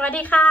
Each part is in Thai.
สวัสดีค่ะ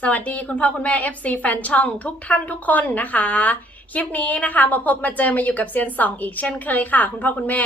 สวัสดีคุณพ่อคุณแม่ FC แฟนช่องทุกท่านทุกคนนะคะ คลิปนี้นะคะมาพบมาเจอมาอยู่กับเซียนสองอีกเช่นเคยค่ะ คุณพ่อคุณแม่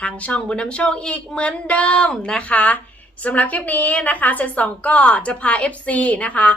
ทางช่องบุญน้ำโชคอีกเหมือนเดิมนะคะสำหรับคลิปนี้นะคะเซียนสองก็จะพา FC นะคะ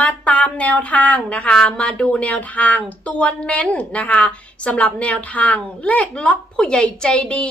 มาตามแนวทางนะคะ มาดูแนวทางตัวเน้นนะคะสำหรับแนวทางเลขล็อกผู้ใหญ่ใจดี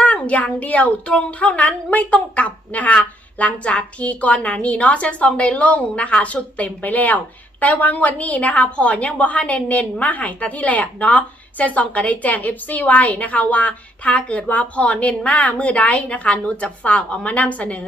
ล่างอย่างเดียวตรงเท่านั้นไม่ต้องกลับนะคะ หลังจากที่ก่อนหน้านี้เนาะเส้นซองได้ลงนะคะ ชุดเต็มไปแล้ว แต่วังวันนี้นะคะพอยังบ่ให้เน้นๆมาหายตาที่แรกเนาะเส้นซองก็ได้แจ้ง FC ไว้นะคะว่าถ้าเกิดว่าพอเน้นมามือใดนะคะนูจะฝากออกมานำเสนอ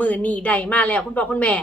มือนี่ได้มาแล้วคุณพ่อคุณแม่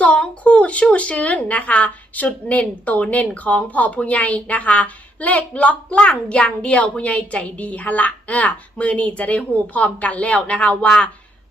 สองคู่ชู่ชื้นนะคะ ชุดเน้นโตเน้นของพ่อผู้ใหญ่นะคะ เลขล็อกล่างอย่างเดียวผู้ใหญ่ใจดีฮะละเออมือนี้จะได้หูพร้อมกันแล้วนะคะว่า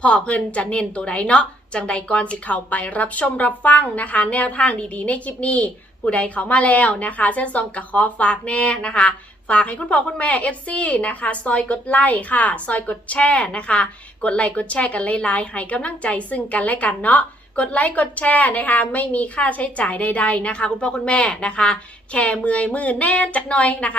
พ่อเพิ่นจะเน้นตัวใดเนาะจังใดก่อนสิเข้าไปรับชมรับฟังนะคะ แนวทางดีๆ ในคลิปนี้ ผู้ใดเขามาแล้วนะคะเส้นซองกับขอฝากแน่นะคะ ฝากให้คุณพ่อคุณแม่ FC นะคะ ซอยกดไลค์ค่ะ ซอยกดแชร์นะคะ กดไลค์กดแชร์กันไลายๆให้กำลังใจซึ่งกันและกันเนาะ กดไลค์กดแชร์นะคะ ไม่มีค่าใช้จ่ายใด ๆนะคะ คุณพ่อคุณแม่นะคะ แค่เมื่อยมือแน่จักหน่อยนะค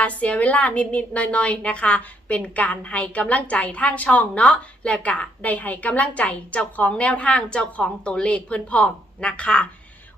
ะ เสียเวลานิดๆหน่อยๆนะคะ เป็นการให้กำลังใจทางช่องเนาะแล้วก็ได้ให้กำลังใจเจ้าของแนวทางเจ้าของตัวเลขเพื่อนพร้อมนะคะ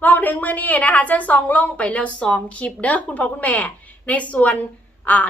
ว่าถึงเมื่อนี้นะคะเจ้าซองลงไปแล้วสองคลิปเด้อคุณพ่อคุณแม่ ในส่วน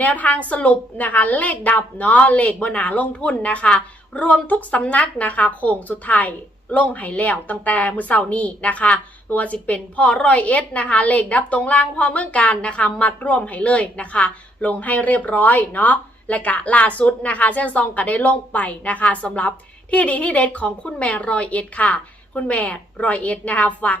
แนวทางสรุปนะคะเลขดับเนาะเลขบนหนาลงทุนนะคะ รวมทุกสำนักนะคะโค้งสุดท้าย ลงให้แล้วตั้งแต่มื้อเช้านี้นะคะไม่ว่าจะเป็นพ่อร้อยเอสนะคะ เลขดับตรงล่างพ่อเมืองการนะคะ มัดร่วมให้เลยนะคะ ลงให้เรียบร้อยเนาะและกะล่าสุดนะคะเส้นซองก็ได้ลงไปนะคะสำหรับที่ดีที่เด็ดของคุณแม่รอยเอ็ดค่ะ คุณแม่รอยเอ็ดนะคะ ฝาก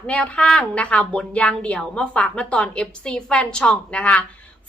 แนวทางนะคะ บนยางเดี่ยวมาฝากมาตอน FC แฟนช่องนะคะ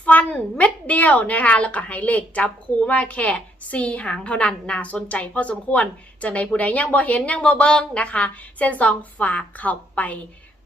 ฟันเม็ดเดียวนะคะแล้วก็ให้เลขจับคูมาแค่ซีหางเท่านั้นน่าสนใจพอสมควรจังใดผู้ใดยังบ่เห็นยังบ่เบิ่งนะคะ เส้นซองฝากเข้าไป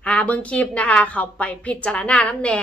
หาเบิ่งคลิปนะคะ เข้าไปพิจารณาน้ำแน่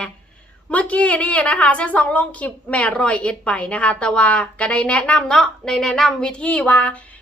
เมื่อกี้นี่นะคะเส้นซองลงคลิปแม่รอยเอ็ดไปนะคะ แต่ว่าก็ได้แนะนำเนาะในแนะนำวิธีว่า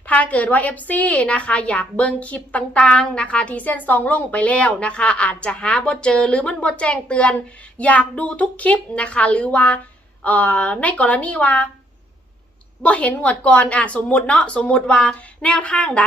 ถ้าเกิดว่า FC นะคะ อยากเบิ่งคลิปต่างๆนะคะ ที่เส้นซองลงไปแล้วนะคะ อาจจะหาบ่เจอหรือมันบ่แจ้งเตือน อยากดูทุกคลิปนะคะ หรือว่าในกรณีว่าบ่เห็นงวดก่อนอะสมมุติเนาะสมมุติว่าแนวทางใด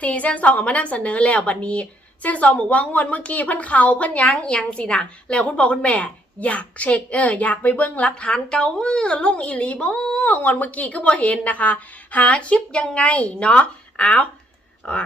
ที่เส้นซองเอามานำเสนอแล้วบัดนี้ เส้นซองบอกว่างวดเมื่อกี้เพิ่นเขาเพิ่นยั้งยังสินะแล้วคุณพ่อคุณแม่ อยากเช็คเอออยากไปเบิ่งหลักฐานเก่าเออลงอีหลีบ่งวดเมื่อกี้ก็บ่เห็นนะคะ หาคลิปยังไงเนาะเอาอ่า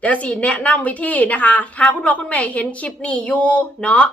เดี๋ยวสิแนะนำวิธีนะคะ ถ้าคุณพ่อคุณแม่เห็นคลิปนี้อยู่เนาะ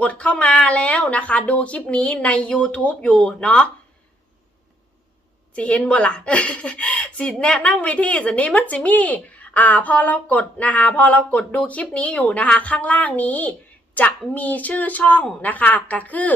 กดเข้ามาแล้วนะคะ ดูคลิปนี้ใน YouTube อยู่เนาะสิเห็นบ่ล่ะสิแนะนำวิธีสันนี้มันจะมีอ่าพอเรากดนะคะ พอเรากดดูคลิปนี้อยู่นะคะ ข้างล่างนี้ จะมีชื่อช่องนะคะก็คือ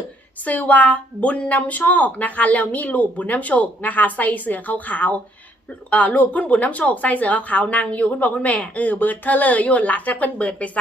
ซื้อว่าบุญนำโชคนะคะแล้วมีรูปบุญนำโชคนะคะใส่เสือขาวๆรูปคุณบุญนำโชคใส่เสือขาวๆนั่งอยู่คุณบอกคุณแม่เออเบิร์ดเธอเลยอยู่หลักจะเพิ่นเบิร์ดไปไซ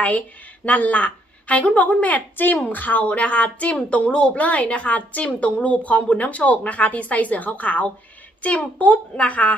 นั่นละให้คุณบอกคุณแม่จิ้มเขานะคะ จิ้มตรงรูปเลยนะคะ จิ้มตรงรูปของบุญน้ำโชคนะคะ ที่ใส่เสือขาวๆจิ้มปุ๊บนะคะ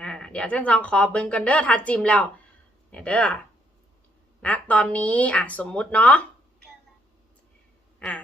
อ่าเดี๋ยวเส้นซองขอเบิ่งกันเด้อถ้าจิ้มแล้วเนี่ยเด้อ นะตอนนี้อะสมมุติเนาะอะ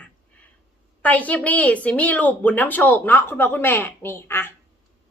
ไตคลิปนี้สิมีรูปบุญน้ำโชคเนาะคุณพ่อคุณแม่นี่อะ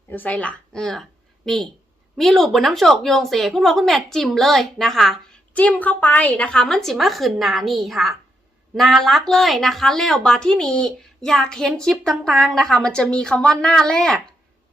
ดูใส่ละเออ นี่ มีรูปบุญน้ำโชคโยงเสคุณพ่อคุณแม่จิ้มเลยนะคะ จิ้มเข้าไปนะคะ มันจิ้มมาขึ้นหนานี่ค่ะน่ารักเลยนะคะ แล้วบาร์ที่นี้อยากเห็นคลิปต่างๆนะคะ มันจะมีคำว่าหน้าแรก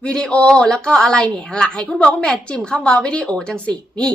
วิดีโอแล้วก็อะไรเนี่ยหละให้คุณพ่อคุณแม่จิ้มคำว่าวิดีโอจังสินี่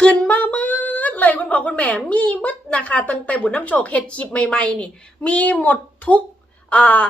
ขึ้นมาเมื่ดเลยคุณพ่อคุณแม่มีมืดนะคะตั้งแต่บุญน้ำโชคเฮ็ดคลิปใหม่ๆนี่ มีหมดทุกอ่า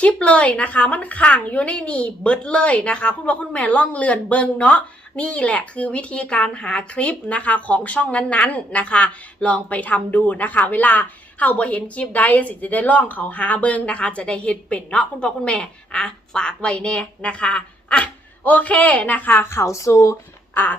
คลิปเลยนะคะ มันขังอยู่ในนี่เบิดเลยนะคะ คุณพ่อคุณแม่ล่องเลือนเบิงเนาะนี่แหละคือวิธีการหาคลิปนะคะของช่องนั้นๆนะคะ ลองไปทำดูนะคะ เวลาเฮาบ่เห็นคลิปใดสิจะได้ล่องเขาหาเบิงนะคะ จะได้เฮ็ดเป็นเนาะคุณพ่อคุณแม่อะฝากไว้แน่นะคะอะโอเคนะคะ เขาสู่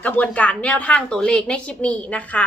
กระบวนการแนวทางตัวเลขในคลิปนี้นะคะ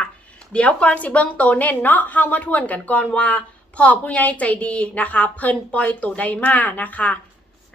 เดี๋ยวก่อนสิเบิ้งตัวเน้นเนาะเฮามาทวนกันก่อนว่าพ่อผู้ใหญ่ใจดีนะคะ เพิ่นปล่อยตัวใดมานะคะ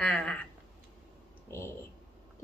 อ่านี่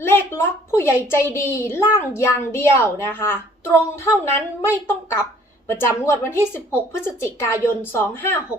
เลขล็อกผู้ใหญ่ใจดีล่างอย่างเดียวนะคะ ตรงเท่านั้นไม่ต้องกลับประจำงวดวันที่ 16 พฤศจิกายน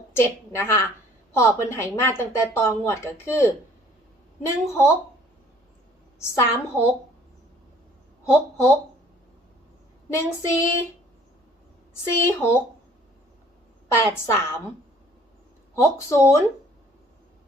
2567 นะคะพอเพิ่นไหมาตั้งแต่ตอนงวดก็คือ 16 36 66 14 46 83 60 89แปดสามหกศูนย์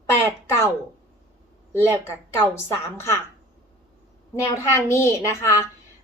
แปดเก่าแล้วก็93ค่ะ แนวทางนี้นะคะ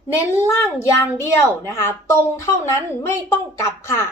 เน้นล่างอย่างเดียวนะคะ ตรงเท่านั้นไม่ต้องกลับค่ะ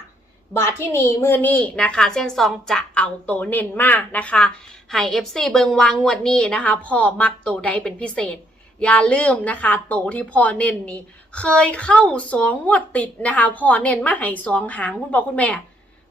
บาทที่นี้มือนี้นะคะ เส้นซองจะเอาโตเน้นมากนะคะให้ FC เบิงวางงวดนี้นะคะ พอมักโตใดเป็นพิเศษ อย่าลืมนะคะโตที่พ่อเน้นนี้ เคยเข้าสองงวดติดนะคะพ่อเน้นมาให้สองหางคุณพ่อคุณแม่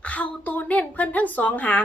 เข้าโตเน้นเพิ่นทั้งสองหาง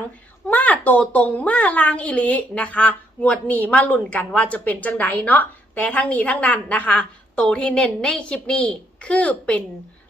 มาโตตรงมาลางอิลินะคะ งวดนี้มาลุ้นกันว่าจะเป็นจังไดเนาะแต่ทั้งนี้ทั้งนั้นนะคะ โตที่เน้นในคลิปนี้คือเป็น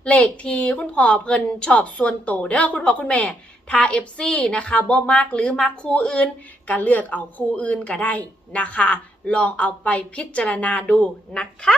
เลขที่คุณพ่อเพิ่นชอบส่วนโตเด้อคุณพ่อคุณแม่ ถ้า FC นะคะบ่มากหรือมักคู่อื่นก็เลือกเอาคู่อื่นก็ได้นะคะ ลองเอาไปพิจารณาดูนะคะ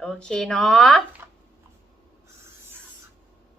โอเคเนาะ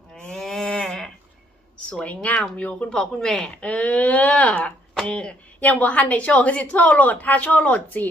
แหมสวยงามอยู่คุณพ่อคุณแม่ เออเออยังบ่ทันในโชว์คือสิโชว์โหลด ถ้าโชว์โหลดสิ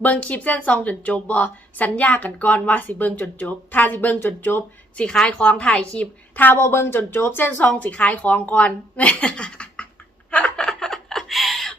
เบิ่งคลิปเส้นซองจนจบบ่สัญญากันก่อนว่าสิเบิ่งจนจบ ถ้าสิเบิ่งจนจบสิขายของถ่ายคลิป ถ้าบ่เบิ่งจนจบ เส้นซองสิขายของก่อน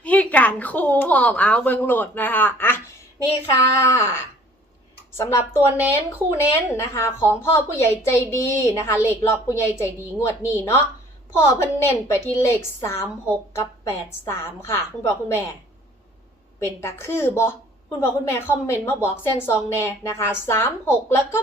พี่การครูพร้อมเอาเบิ่งโหลดนะคะอะนี่ค่ะสำหรับตัวเน้นคู่เน้นนะคะ ของพ่อผู้ใหญ่ใจดีนะคะเลขล็อกผู้ใหญ่ใจดีงวดนี้เนาะพ่อเพิ่นเน้นไปที่เลข 36 กับ 83 ค่ะ คุณพ่อคุณแม่ เป็นตะคือบ่ คุณพ่อคุณแม่คอมเมนต์มาบอกเส้นซองแน่นะคะ36แล้วก็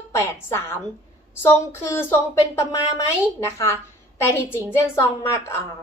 83ทรงคือทรงเป็นตมาไหมนะคะ แต่ที่จริงเส้นซองมากอ่า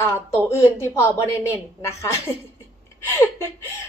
อ่าตัวอื่นที่พอบอเน้นนะคะ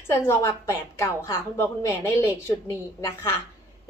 เส้นซองมากแปดเก่าค่ะ คุณพ่อคุณแม่ได้เลขชุดนี้นะคะ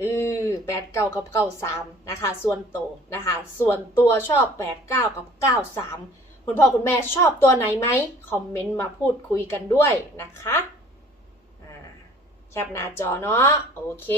อือแปดเก้ากับเก้าสามนะคะ ส่วนโตวนะคะ ส่วนตัวชอบแปดเก้ากับเก้าสามคุณพ่อคุณแม่ชอบตัวไหนไหมคอมเมนต์มาพูดคุยกันด้วยนะคะ แคปหน้าจอเนาะโอเค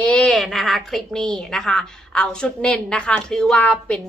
นะคะ คลิปนี้นะคะ เอาชุดเน้นนะคะ ถือว่าเป็น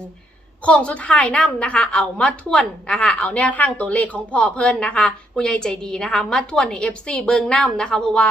โค้งสุดท้ายนํนะคะ เอามาทวนนะคะ เอาแนวทางตัวเลขของพ่อเพิ่นนะคะผู้ใหญ่ใจดีนะคะ มาทวนใน FC เบิงนํนะคะ เพราะว่า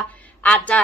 อาจจะ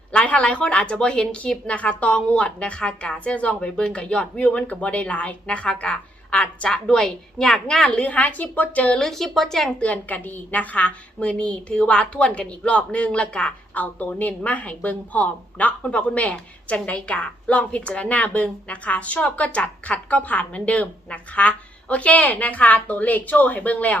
หลายท่านหลายคนอาจจะบ่เห็นคลิปนะคะตองวดนะคะกะเส้นซองไปเบิงกับยอดวิวมันก็บ่ได้หลายนะคะกะ อาจจะด้วยอยากงานหรือหาคลิปบ่เจอหรือคลิปบ่แจ้งเตือนก็ดีนะคะ มือนี้ถือว่าท่วนกันอีกรอบนึงแล้วก็เอาโตเน้นมาให้เบิงพร้อมเนาะคุณพ่อคุณแม่ จังใดกะลองพิจารณาเบิงนะคะ ชอบก็จัดขัดก็ผ่านเหมือนเดิมนะคะโอเคนะคะ ตัวเลขโชว์ให้เบิงแล้ว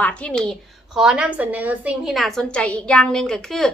บาทที่นี้ขอนำเสนอสิ่งที่น่าสนใจอีกอย่างหนึ่งก็คือ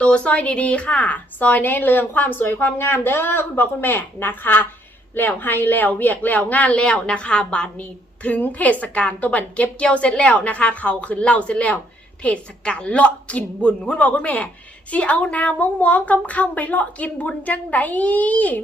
ตัวซอยดีๆ ค่ะ ซอยในเรื่องความสวยความงามเด้อคุณพ่อคุณแม่นะคะ แล้วให้แล้วเวียกแล้วงานแล้วนะคะบานนี้ถึงเทศกาลตัวบันเก็บเกี่ยวเสร็จแล้วนะคะ เขาขึ้นเหล่าเสร็จแล้ว เทศกาลเลาะกินบุญคุณบอกคุณแม่สิเอานามองมองคำคำๆไปเลาะกินบุญจังใด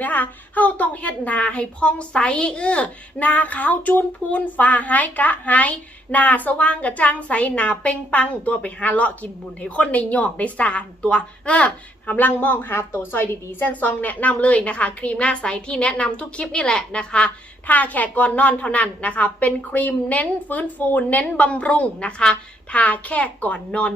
นะคะเฮาต้องเฮ็ดนาให้พองใสเออนาขาวจูนพูนฝ่าหายกะหายหนาสว่างกระจ่างใสหนาเป่งปังตัวไปหาเลาะกินบุญให้คนในหยองได้สานตัว เออกำลังมองหาตัวซอยดีๆเส้นซองแนะนำเลยนะคะ ครีมหน้าใสที่แนะนำทุกคลิปนี่แหละนะคะทาแค่ก่อนนอนเท่านั้นนะคะ เป็นครีมเน้นฟื้นฟูเน้นบำรุงนะคะทาแค่ก่อนนอน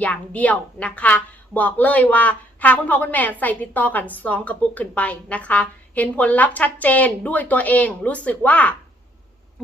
อย่างเดียวนะคะ บอกเลยว่าถ้าคุณพ่อคุณแม่ใส่ติดต่อกัน2กระปุกขึ้นไปนะคะ เห็นผลลัพธ์ชัดเจนด้วยตัวเองรู้สึกว่า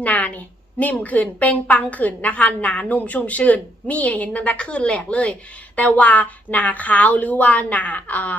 หนาเนี่ย นิ่มขึ้นเป่งปังขึ้นนะคะ หนานุ่มชุ่มชื่น มีเห็นตั้งแต่ขึ้นแหลกเลย แต่ว่าหนาขาวหรือว่าหนาอ่า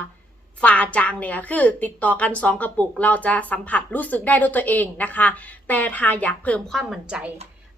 ฝ่าจางเนี่ยคือติดต่อกัน 2 กระปุก เราจะสัมผัสรู้สึกได้ด้วยตัวเองนะคะ แต่ถ้าอยากเพิ่มความมั่นใจ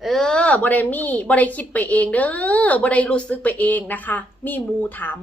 เออบได้มีบได้คิดไปเองเด้อบได้รู้สึกไปเองนะคะ มีมูถาม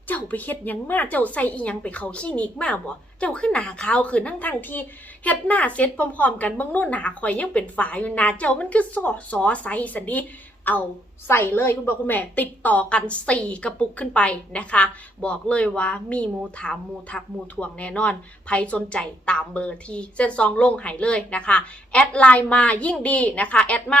เจ้าไปเฮ็ดยังมา เจ้าใส่อีหยังไปเขาคลินิกมาบ่ เจ้าขึ้นหนาขาวขึ้นทั้งทั้งที่เฮ็ดหน้าเสร็จพร้อมๆกันบางโน่นหนาข่อยยังเป็นฝาอยู่หนาเจ้ามันคือสอสอใส่สันดีเอาใส่เลยคุณพ่อคุณแม่ติดต่อกัน 4 กระปุกขึ้นไปนะคะ บอกเลยว่ามีมูถามมูทักมูทวงแน่นอนใครสนใจตามเบอร์ที่เส้นซองลงหายเลยนะคะ แอดไลน์มายิ่งดีนะคะ แอดมา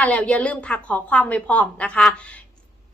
แล้วอย่าลืมทักขอความไว้พร้อมนะคะ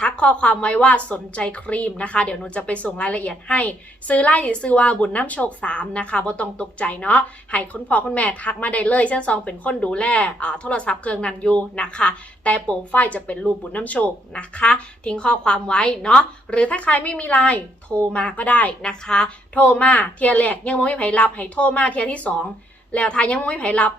ทักข้อความไว้ว่าสนใจครีมนะคะ เดี๋ยวหนูจะไปส่งรายละเอียดให้ ซื้อไล่หรือซื้อว่าบุญน้ำโชค 3 นะคะบ่ต้องตกใจเนาะให้คุณพ่อคุณแม่ทักมาได้เลยเช่นซองเป็นคนดูแลอ่าโทรศัพท์เครื่องนั้นอยู่นะคะ แต่โปรไฟล์จะเป็นรูปบุญน้ำโชคนะคะ ทิ้งข้อความไว้เนาะหรือถ้าใครไม่มีไลน์โทรมาก็ได้นะคะ โทรมาเทียแรกยังไม่มีไผรับให้โทรมาเทียที่สอง แล้วถ้ายังไม่ไผรับ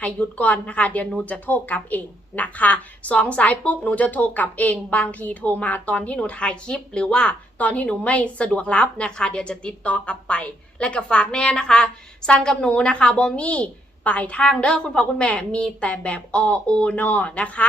ให้หยุดก่อนนะคะ เดี๋ยวหนูจะโทรกลับเองนะคะสองสายปุ๊บหนูจะโทรกลับเอง บางทีโทรมาตอนที่หนูถ่ายคลิป หรือว่าตอนที่หนูไม่สะดวกรับนะคะ เดี๋ยวจะติดต่อกลับไป และก็ฝากแน่นะคะ สั่งกับหนูนะคะบอมี่ปลายทางเด้อคุณพ่อคุณแม่มีแต่แบบอโอนอนะคะ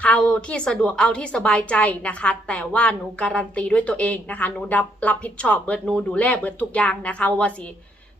เขาที่สะดวกเอาที่สบายใจนะคะ แต่ว่าหนูการันตีด้วยตัวเองนะคะ หนูรับรับผิดชอบเบิดหนูดูแลเบิดทุกอย่างนะคะว่าสิ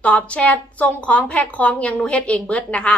ตอบแชทส่งของแพ็คของอยังหนูเฮ็ดเองเบิดนะคะ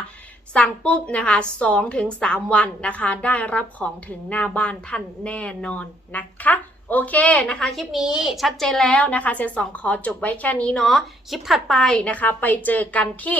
สั่งปุ๊บนะคะ2ถึง3วันนะคะ ได้รับของถึงหน้าบ้านท่านแน่นอนนะคะโอเคนะคะคลิปนี้ชัดเจนแล้วนะคะเซนสองขอจบไว้แค่นี้เนาะคลิปถัดไปนะคะ ไปเจอกันที่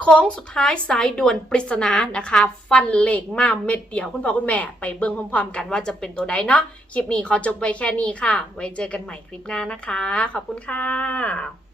โค้งสุดท้ายสายด่วนปริศนานะคะ ฟันเหล็กมาเม็ดเดียวคุณพ่อคุณแม่ไปเบิ่งพร้อมๆ กันว่าจะเป็นตัวใดเนาะคลิปนี้ขอจบไว้แค่นี้ค่ะ ไว้เจอกันใหม่คลิปหน้านะคะ ขอบคุณค่ะ